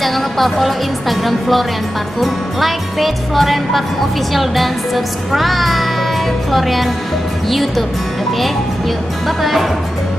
jangan lupa follow Instagram Florian Parfum, like page Florian Parfum Official dan subscribe Florian YouTube. Oke, yuk, bye bye.